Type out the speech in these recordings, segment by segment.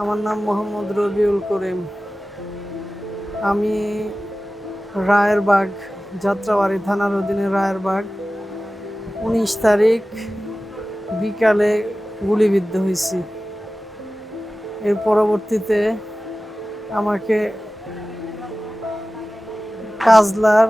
আমার নাম মোহাম্মদ রবিউল করিম। আমি রায়েরবাগ, যাত্রাবাড়ি থানার অধীনে রায়েরবাগ। উনিশ তারিখ বিকালে গুলিবিদ্ধ হয়েছি। এর পরবর্তীতে আমাকে কাজলার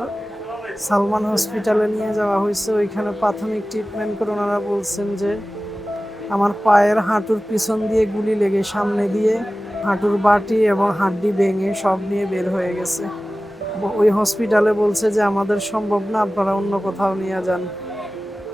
সালমান হসপিটালে নিয়ে যাওয়া হয়েছে। ওইখানে প্রাথমিক ট্রিটমেন্ট করে ওনারা বলছেন যে আমার পায়ের হাঁটুর পিছন দিয়ে গুলি লেগে সামনে দিয়ে হাঁটুর বাটি এবং হাড্ডি ভেঙে সব নিয়ে বের হয়ে গেছে। ওই হসপিটালে বলছে যে, আমাদের সম্ভব না, আপনারা অন্য কোথাও নিয়ে যান।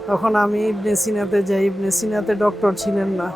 তখন আমি ইবনে সিনাতে যাই। ইবনে সিনাতে ডক্টর ছিলেন না।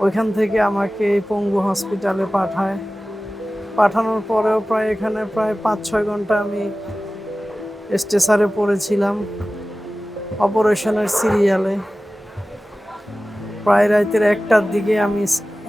ওইখান থেকে আমাকে পঙ্গু হসপিটালে পাঠায়। পাঠানোর পরেও প্রায় এখানে প্রায় পাঁচ ছয় ঘণ্টা আমি স্টেসারে পড়েছিলাম। অপারেশনের সিরিয়ালে প্রায় রাতের একটার দিকে আমি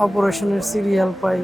অপারেশনের সিরিয়াল পাই।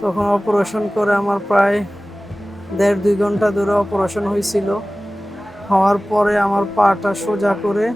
তখন অপারেশন করে আমার প্রায় দেড় দুই ঘণ্টা ধরে অপারেশন হয়েছিল। হওয়ার পরে আমার পাটা সোজা করে,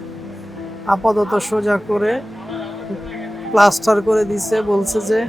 আপাতত সোজা করে প্লাস্টার করে দিছে, বলছে যে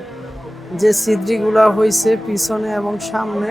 যে ছিদ্রিগুলা হয়েছে পিছনে এবং সামনে,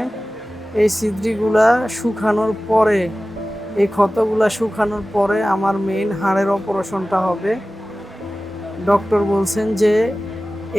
এই ছিদ্রিগুলা শুকানোর পরে এই ক্ষতগুলা শুকানোর পরে আমার মেইন হাড়ের অপারেশনটা হবে। ডক্টর বলছেন যে,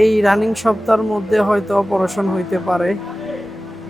এই রানিং সপ্তাহের মধ্যে হয়তো অপারেশন হইতে পারে।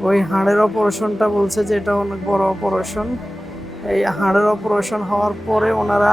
ওই হাড়ের অপারেশনটা বলছে যে, এটা অনেক বড় অপারেশন এই হাড়ের অপারেশন হওয়ার পরে ওনারা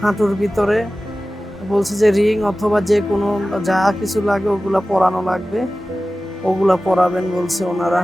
হাঁটুর ভিতরে বলছে যে রিং অথবা যে কোনো যা কিছু লাগে, ওগুলা পরানো লাগবে। ওগুলা পরাবেন বলছে ওনারা।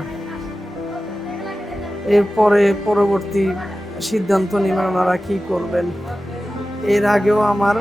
এরপরে পরবর্তী সিদ্ধান্ত নেবেন ওনারা কী করবেন? এর আগেও আমার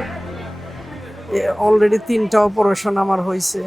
অলরেডি তিনটা অপারেশন আমার হয়েছে